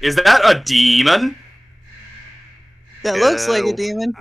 Is that a demon? That looks like a demon.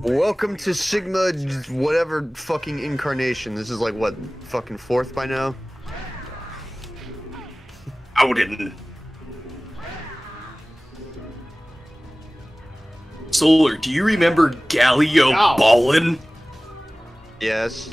Welcome to Sigma, whatever fucking incarnation. This is like what fucking fourth by now. Odin. Solar, do you remember Galio No. Ballin? Yes.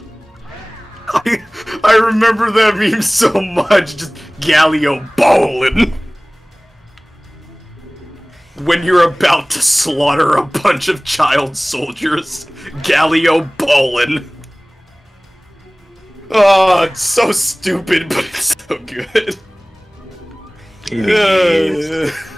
I, I remember that meme so much. Just Galio Ballin. When you're about to slaughter a bunch of child soldiers, Galio Ballin. Oh, it's so stupid, but it's so good.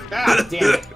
God damn it.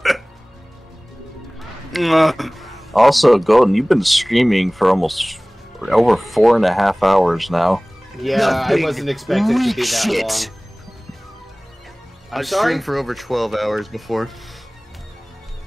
Uh, Also, Golden, you've been streaming for almost over four and a half hours now. Yeah, I wasn't expecting to be that Shit. long. I'm I've sorry. streamed for over 12 hours before.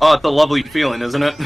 oh, it's a lovely feeling, isn't it?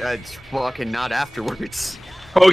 It's fucking not afterwards. Oh,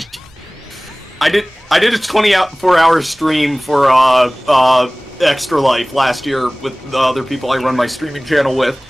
I did. I did a 24 hour stream for uh uh Extra Life last year with the other people I run my streaming channel with,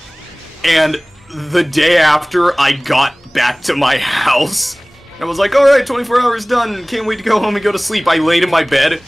and the day after I got back to my house, I was like, "All right, 24 hours done. Can't wait to go home and go to sleep." I laid in my bed,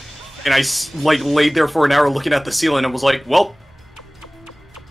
and I like laid there for an hour looking at the ceiling and was like, "Well."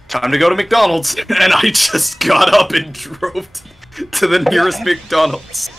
Time to go to McDonald's, and I just got up and drove to the nearest McDonald's.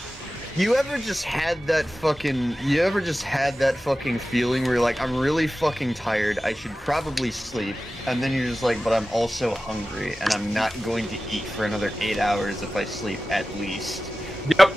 You ever just had that fucking. You ever just had that fucking feeling where you're like, I'm really fucking tired, I should probably sleep. And then you're just like, but I'm also hungry, and I'm not going to eat for another eight hours if I sleep at least. Yep,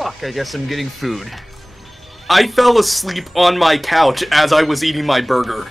Fuck, I guess I'm getting food. I fell asleep on my couch as I was eating my burger.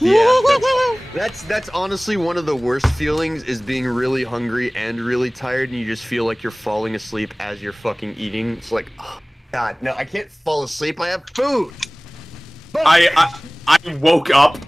Yeah, that's, that's that's honestly one of the worst feelings is being really hungry and really tired, and you just feel like you're falling asleep as you're fucking eating. It's like, oh, God, no, I can't fall asleep. I have food. I, I I woke up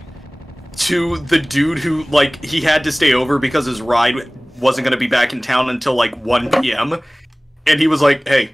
to the dude who like he had to stay over because his ride wasn't gonna be back in town until like 1 p.m. And he was like, "Hey,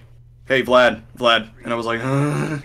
hey, Vlad, Vlad," and I was like, "Huh?"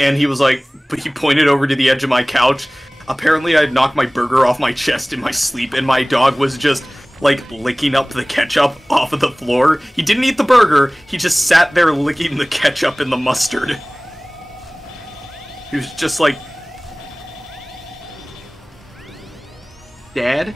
and he was like, but he pointed over to the edge of my couch. Apparently, I had knocked my burger off my chest in my sleep, and my dog was just like licking up the ketchup off of the floor. He didn't eat the burger; he just sat there licking the ketchup and the mustard. He was just like, Dad,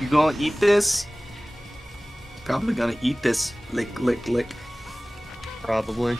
you gonna eat this? Probably gonna eat this. Lick, lick, lick. Probably.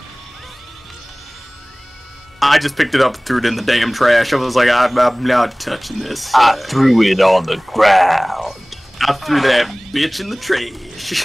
I just picked it up, threw it in the damn trash. I was like, I'm, I'm not touching this. I Uh, threw it on the ground. I threw that bitch in the trash.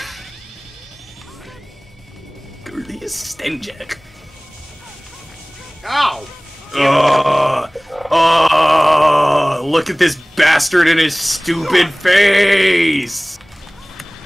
Girly is Stenjack. Ow! Oh, oh, look at this bastard in his stupid face.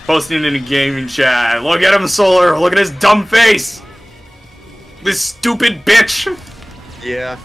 Posting in a gaming chat. Look at him, Solar. Look at his dumb face. This stupid bitch. Yeah.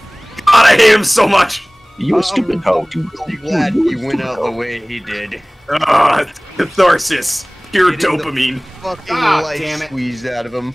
God, I hate him so much. You a stupid hoe. I'm really glad he went out the way he did. Ah, catharsis. Pure Getting dopamine. Fucking Ah, life damn it. squeezed out of him.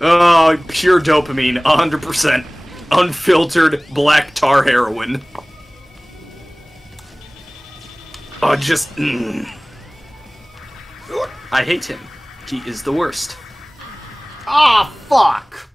Oh, pure dopamine. 100%. Unfiltered black tar heroin. Oh, just. Mm. I hate him. He is the worst. Ah, fuck!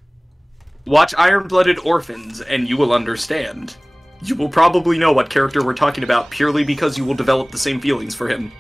Watch Iron Blooded Orphans and you will understand. You will probably know what character we're talking about purely because you will develop the same feelings for him.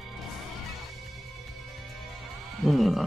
Hmm.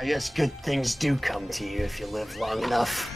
I guess good things do come to you if you live long enough.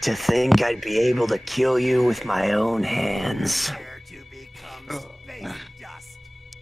To think I'd be able to kill you with my own hands.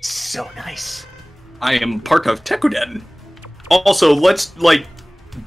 So nice. I am part of Tekkadan. Also, let's like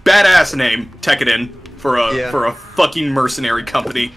badass name Tekkadan for a Yeah. for a fucking mercenary company.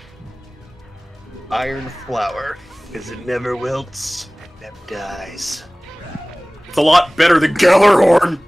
Iron flower. Because it never wilts, it never dies. It's a lot better than Gjallarhorn.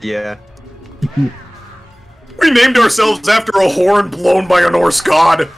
Yeah. We named ourselves after a horn blown by a Norse god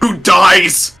who dies.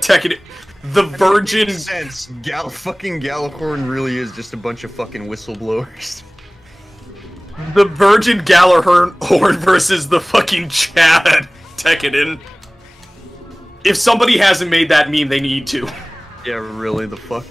Tekkadan, the virgin. Sense. Gal fucking Gjallarhorn really is just a bunch of fucking whistleblowers. The Virgin Gjallarhorn versus the fucking Chad Tekkadan. If somebody hasn't made that meme, they need to. Yeah, really, the fuck?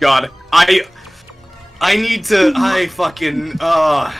God, I, I need to. I fucking. Uh,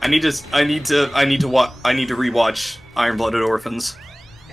I need to. I need to. I need to watch. I need to rewatch Iron Blooded Orphans.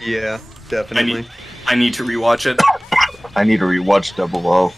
Yeah, I definitely. need. I need to rewatch it. I need to rewatch Double O.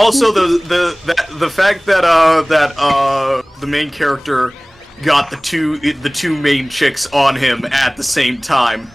Also, the the the, the fact that uh that uh the main character got the two the two main chicks on him at the same time,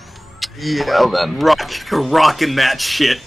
Yeah. Well then, rock rocking that shit,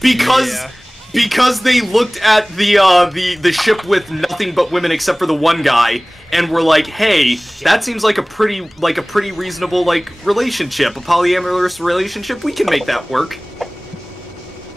because Yeah. because they looked at the uh the the ship with nothing but women except for the one guy and were like, hey, that seems like a pretty like a pretty reasonable like relationship, a polyamorous relationship. We can make that work.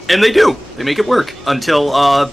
And they do. They make it work until uh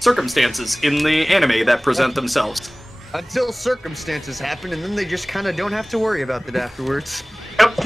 circumstances in the anime that present themselves. Until circumstances happen, and then they just kind of don't have to worry about it afterwards. Yep.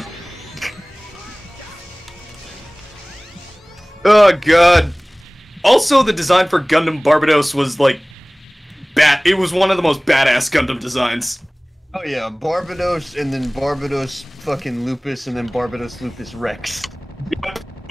Oh god. Also, the design for Gundam Barbatos was like bat. It was one of the most badass Gundam designs. Oh yeah, Barbatos, and then Barbatos fucking Lupus, and then Barbatos Lupus Rex.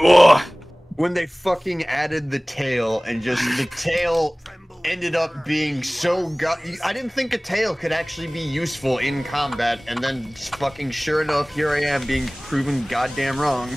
Ugh. When they fucking added the tail, and just the tail ended up being so god. I didn't think a tail could actually be useful in combat, and then fucking sure enough, here I am being proven goddamn wrong.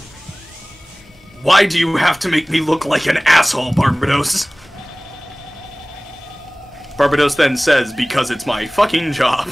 Why do you have to make me look like an asshole, Barbatos? Barbatos then says, because it's my fucking job.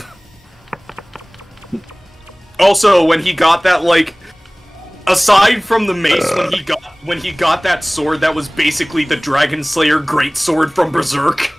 Also, when he got that, like, aside from the mace, when he got when he got that sword, that was basically the Dragon Slayer Great Sword from Berserk.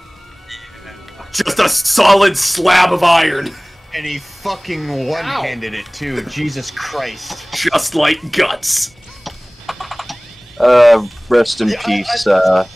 Just a solid slab of iron, And he fucking one-handed it too. Jesus Christ. just like guts. uh, rest in Yeah, I- peace. Uh,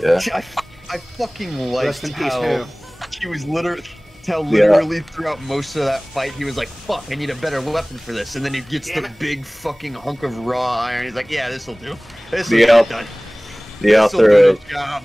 yeah. I, I fucking liked Rest in peace, how who? he was literally how Yeah. literally throughout most of that fight he was like, "Fuck, I need a better weapon for this," and then he gets the big fucking hunk of raw iron. He's like, "Yeah, this will do. This will The get done. The This'll author do of the job."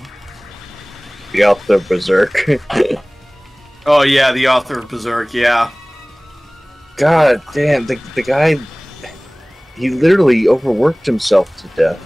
the author of Berserk. Oh yeah, the author of Berserk, yeah. God damn, the the guy, he literally overworked himself to death.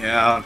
Yeah.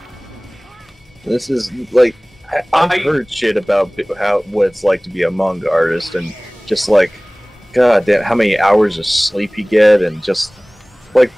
This is like I, I've I- heard shit about how what it's like to be a manga artist, and just like, god damn, how many hours of sleep you get, and just like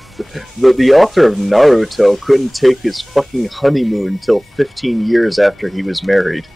the the author of Naruto couldn't take his fucking honeymoon until 15 years after he was married.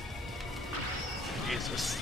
Jesus.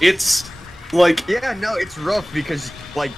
It's like Yeah, no, it's rough because like,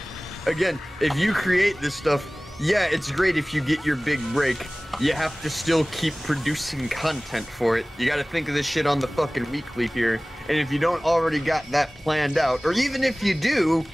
again, if you create this stuff, yeah, it's great if you get your big break. You have to still keep producing content for it. You got to think of this shit on the fucking weekly here. And if you don't already got that planned out, or even if you do,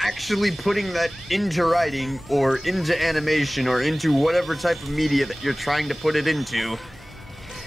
actually putting that into writing or into animation or into whatever type of media that you're trying to put it into,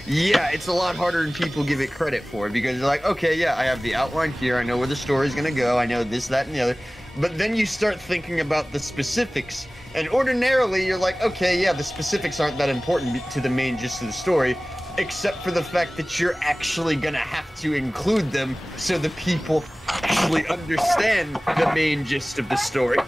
yeah, it's a lot harder than people give it credit for because you're like, okay, yeah, I have the outline here, I know where the story's gonna go, I know this, that, and the other. But then you start thinking about the specifics, and ordinarily you're like, okay, yeah, the specifics aren't that important to the main gist of the story, except for the fact that you're actually gonna have to include them so the people actually understand the main gist of the story.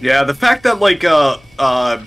Yeah, the fact that like uh uh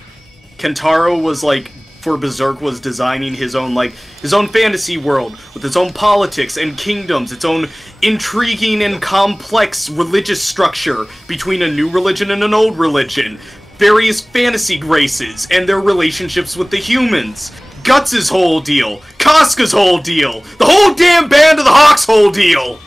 Kentaro was like for Berserk was designing his own like his own fantasy world with its own politics and kingdoms, its own intriguing and complex religious structure between a new religion and an old religion, various fantasy races and their relationships with the humans. Guts' whole deal, Casca's whole deal, the whole damn band of the Hawks whole deal.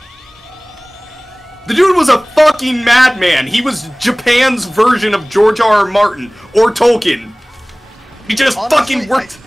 The dude was a fucking madman. He was Japan's version of George R. R. Martin or Tolkien. He just Honestly, fucking worked.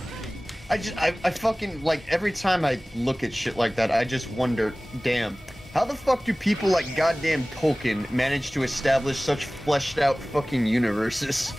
I just, I, I fucking, like, every time I look at shit like that, I just wonder, damn, how the fuck do people like goddamn Tolkien manage to establish such fleshed out fucking universes?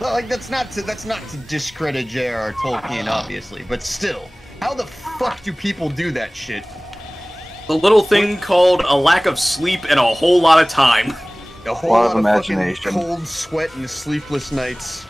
Well, Like, that's not to, that's not to discredit J.R.R. Tolkien, obviously, but still, how the fuck do people do that shit? The little thing called a lack of sleep and a whole lot of time. A whole lot lot of of imagination. cold sweat and sleepless nights.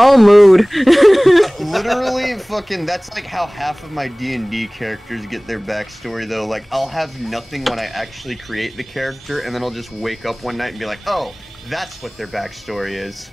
Oh, mood. Literally, fucking. That's like how half of my D and D characters get their backstory, though. Like, I'll have nothing when I actually create the character, and then I'll just wake up one night and be like, "Oh, that's what their backstory is."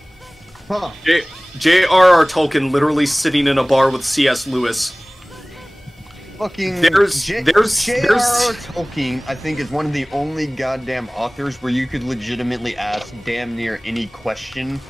Huh? J.R.R. Tolkien literally sitting in a bar with C.S. Lewis. Fucking. There's- J- there's- J.R.R. Tolkien, I think, is one of the only goddamn authors where you could legitimately ask damn near any question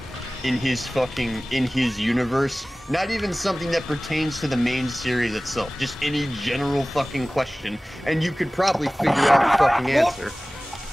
in his fucking in his universe. Not even something that pertains to the main series itself. Just any general fucking question, and you could probably figure out the fucking answer.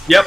Yep.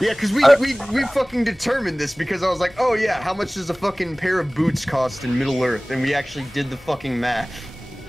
Yeah, because we, uh, we we fucking determined this because I was like, oh yeah, how much does a fucking pair of boots cost in Middle Earth? And we actually did the fucking math,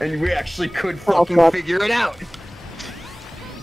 and we actually could fucking fuck. figure it out.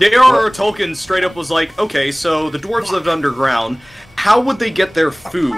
J.R.R. Tolkien straight up was like, okay, so the dwarves lived underground. How would they get their food?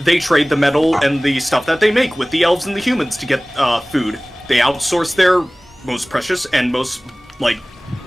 They trade the metal and the stuff that they make with the elves and the humans to get uh, food. They outsource their most precious and most, like,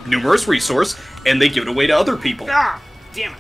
numerous resource, and they give it away to other people. Ah, damn it.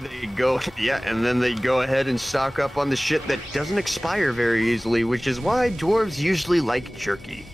They go, yeah, and then they go ahead and stock up on the shit that doesn't expire very easily, which is why dwarves usually like jerky.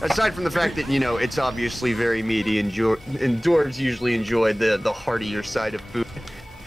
Aside from the fact that you know it's obviously very meaty, and, and dwarves usually enjoy the the heartier side of food.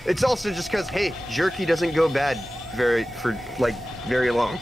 It's also just because hey, jerky doesn't go bad very for like very long.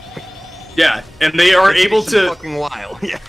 Yeah, and they are It able to fucking while. Yeah.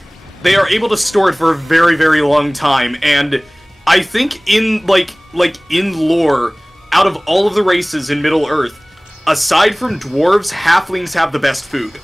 they are able to store it for a very very long time and I think in like like in lore out of all of the races in Middle Earth aside from dwarves halflings have the best food.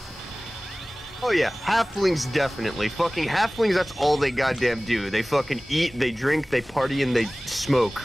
Oh yeah, halflings definitely. Fucking halflings, that's all they goddamn do. They fucking eat, they drink, they party, and they smoke.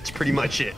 It's pretty much it.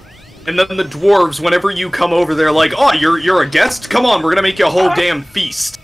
And then the dwarves whenever you come over they're like, "Oh, you're you're a guest? Come on, we're going to make you a whole damn feast."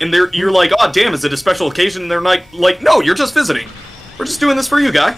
And they're you're like, "Oh, damn, is it a special occasion?" And they're like like, "No, you're just visiting. We're just doing this for you, guy."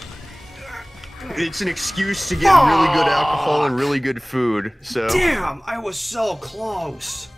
It's an excuse to get really good alcohol and really good food, so Damn, I was so close.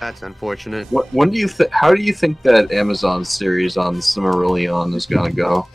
that's unfortunate. What, when do you think? How do you think that Amazon series on Silmarillion is gonna go?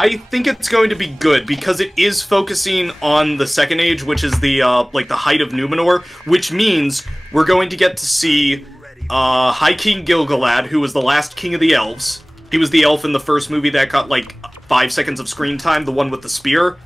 I think it's going to be good because it is focusing on the second age, which is the uh, like the height of Numenor, which means we're going to get to see uh, High King Gilgalad, who was the last king of the elves. He was the elf in the first movie that got like five seconds of screen time, the one with the spear.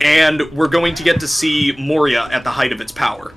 And we're going to get to see Moria at the height of its power.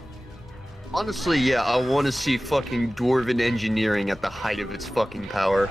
Honestly, yeah, I want to see fucking dwarven engineering at the height of its fucking power.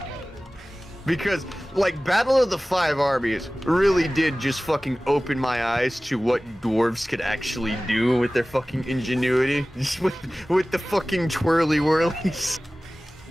Because, like, Battle of the Five Armies really did just fucking open my eyes to what dwarves could actually do with their fucking ingenuity. Just with, with the fucking twirly whirlies.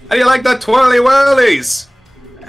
How do you like the twirly whirlies?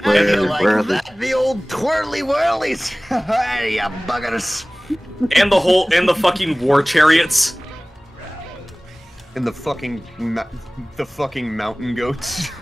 I Where- like where are they? that, the old twirly whirlies. hey, you buggers. And the whole and the fucking war chariots. And the fucking, the fucking mountain goats.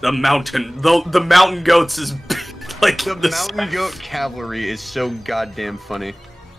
The mountain, the the mountain goats is like The the mountain goat cavalry is so goddamn funny.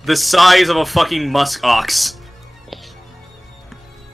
the size of a fucking musk ox.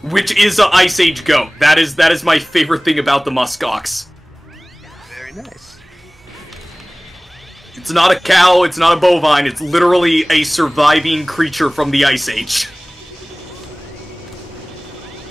Which is a ice age goat. That is that is my favorite thing about the musk ox. Very nice. It's not a cow, it's not a bovine, it's literally a surviving creature from the ice age.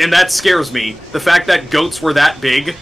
And that scares me. The fact that goats were that big,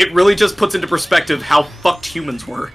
it really just puts into perspective how fucked humans were.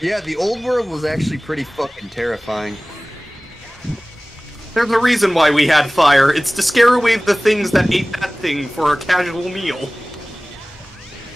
Yeah, the old world was actually pretty fucking terrifying. There's a reason why we had fire. It's to scare away the things that ate that thing for a casual meal.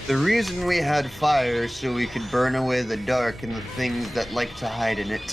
The reason we had fire so we could burn away the dark and the things that like to hide in it.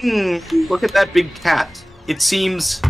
Hmm, look at that big cat. It seems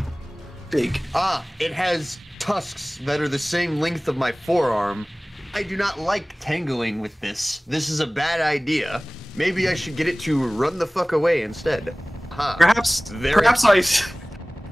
big. Ah, it has tusks that are the same length of my forearm. I do not like tangling with this. This is a bad idea. Maybe I should get it to run the fuck away instead. Huh. Perhaps, Very- perhaps I,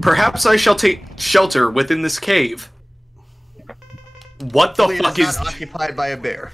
perhaps I shall take shelter within this cave. What the Hopefully fuck is is occupied by a bear.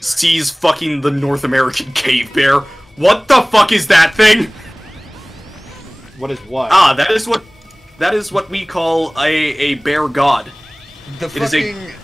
sees fucking the North American cave bear? What the fuck is that thing? What is what? Ah, that is what, that is what we call a a bear god. The It is a- fucking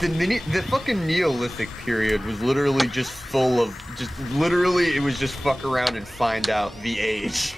the mini, the fucking Neolithic period was literally just full of just literally it was just fuck around and find out the age.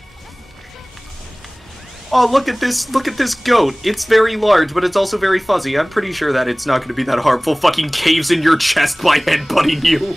oh look at this look at this goat. It's very large, but it's also very fuzzy. I'm pretty sure that it's not going to be that harmful. Fucking caves in your chest by headbutting you.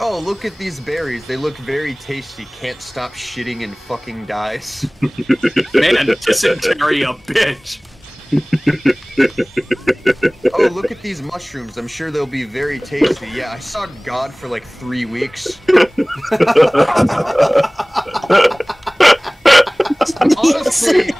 Oh, look at these berries. They look very tasty. Can't stop shitting and fucking dies. Man, dysentery a bitch. Oh, look at these mushrooms. I'm sure they'll be very tasty. Yeah, I saw God for like three weeks. honestly,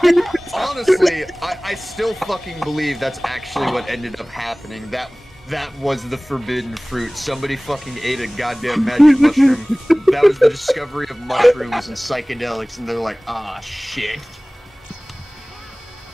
honestly, I, I still fucking believe that's actually what ended up happening. That that was the forbidden fruit. Somebody fucking ate a goddamn magic mushroom. That was the discovery of mushrooms and psychedelics, and they're like, ah, shit.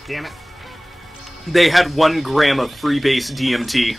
Damn it. They had one gram of freebase DMT.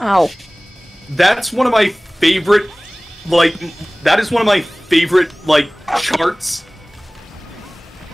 Ow. That's one of my favorite, like, that is one of my favorite, like, charts.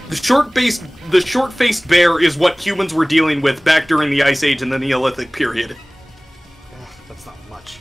The short-faced, the short-faced bear is what humans were dealing with back during the Ice Age and the Neolithic period. Ugh, that's not much.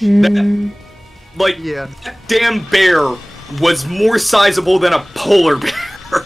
Mm, Like, Yeah. that damn bear was more sizable than a polar bear.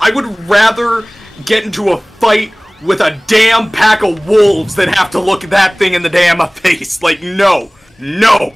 I would rather get into a fight with a damn pack of wolves than have to look that thing in the damn face. Like, no. No.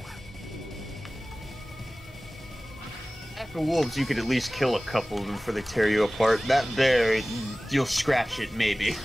Pack of wolves, you could at least kill a couple of them before they tear you apart. That bear, you'll scratch it maybe.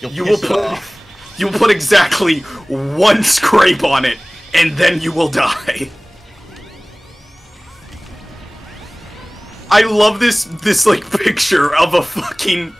You'll You will piss it put off. you will put exactly one scrape on it, and then you will die. I love this this like picture of a fucking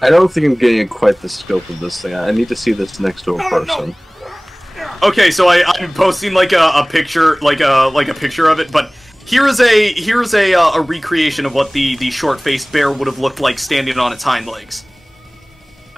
I don't think I'm getting quite the scope of this thing. I need to see this next door a no. person. Okay, so I, I'm posting like a, a picture, like a like a picture of it, but here is a here's a uh, a recreation of what the the short faced bear would have looked like standing on its hind legs.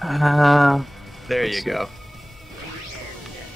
Ah. There you go.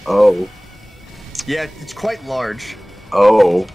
oh. Yeah, it's quite large. Oh.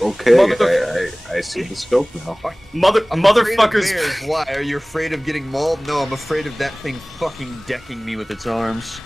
Okay, Mother- I, I, I see the scope now. Mother I'm afraid of motherfuckers. bears. Why? Are you afraid of getting mauled? No, I'm afraid of that thing fucking decking me with its arms.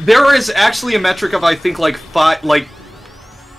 There is actually a metric of I think like five like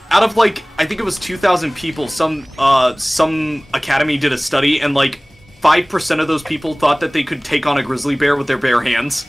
out of like I think it was 2000 people some uh some academy did a study and like 5% of those people thought that they could take on a grizzly bear with their bare hands.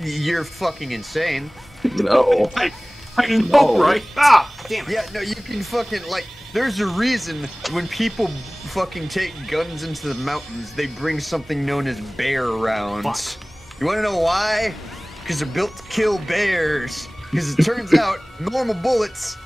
You're fucking insane. No. I I know, No. right? Ah, damn it. Yeah, no, you can fucking like. There's a reason when people fucking take guns into the mountains, they bring something known as bear rounds. You want to know why? Because they're built to kill bears. Because it turns out normal bullets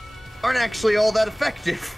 aren't actually all that effective.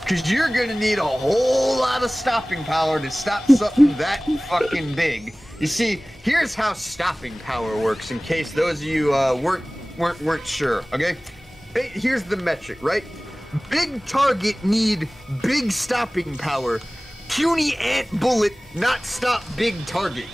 Because you're gonna need a whole lot of stopping power to stop something that fucking big. You see, here's how stopping power works. In case those of you uh, weren't weren't weren't sure, okay? Here's the metric, right? Big target need big stopping power. Puny ant bullet not stop big target.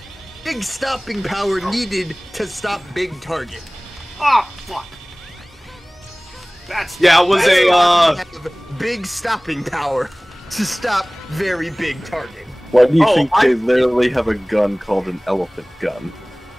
Big stopping power needed to stop big target. Ah, fuck. That's Yeah, it was That's a uh big stopping power to stop very big target. Why do you Oh, think I- they literally have a gun called an elephant gun?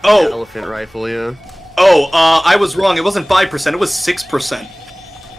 oh an Elephant rifle, yeah. oh uh I was wrong. It wasn't 5%, it was 6%.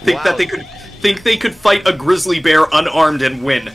Think Wow. that they could think they could fight a grizzly bear unarmed and win.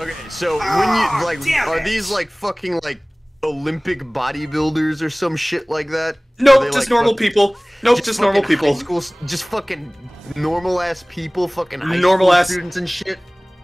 Okay, so when Ah, you like, are it. these like fucking like Olympic bodybuilders or some shit like that? Nope, just like, normal fucking- people. Nope, just, normal people. School, just fucking normal ass people, fucking high Normal school ass- students and shit.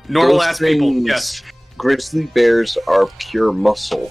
Normal Those ass people. Yes. Grizzly bears are pure muscle.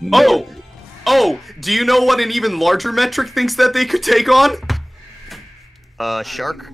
No. Oh, oh, do you know what an even larger metric thinks that they could take on? Uh, shark.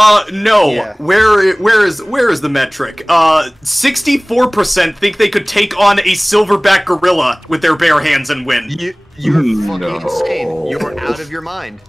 Uh, no. Yeah. Where, where is, where is the metric? Uh, sixty-four percent think they could take on a silverback gorilla with their bare hands and win. You, you're No. fucking insane. You're out of your mind.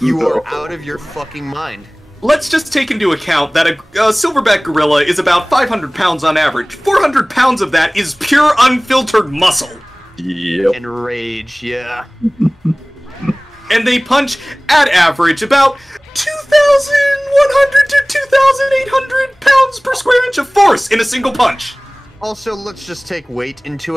You are out of your fucking mind. Let's just take into account that a, a silverback gorilla is about five hundred pounds on average. Four hundred pounds of that is pure unfiltered muscle, Yep. And rage, yeah. and they punch at average about. 2,100 to 2,800 pounds per square inch of force in a single punch. Also, let's just take weight into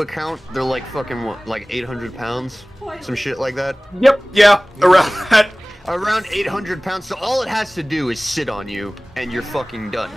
account. They're like fucking what, like 800 pounds, some shit like that. Yep. Yeah, around that. around 800 pounds. So all it has to do is sit on you, and you're fucking done.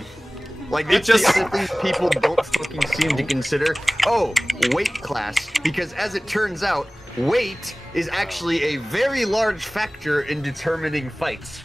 Like It just- the other thing people don't fucking seem to consider. Oh, weight class, because as it turns out, weight is actually a very large factor in determining fights.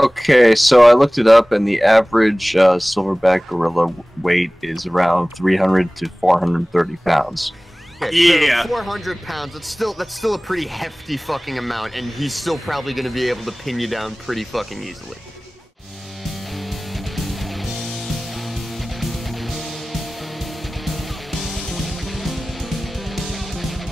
Okay, so I looked it up, and the average uh, silverback gorilla weight is around 300 to 430 pounds. Okay, Yeah. So 400 pounds. That's still that's still a pretty hefty fucking amount, and he's still probably going to be able to pin you down pretty fucking easily.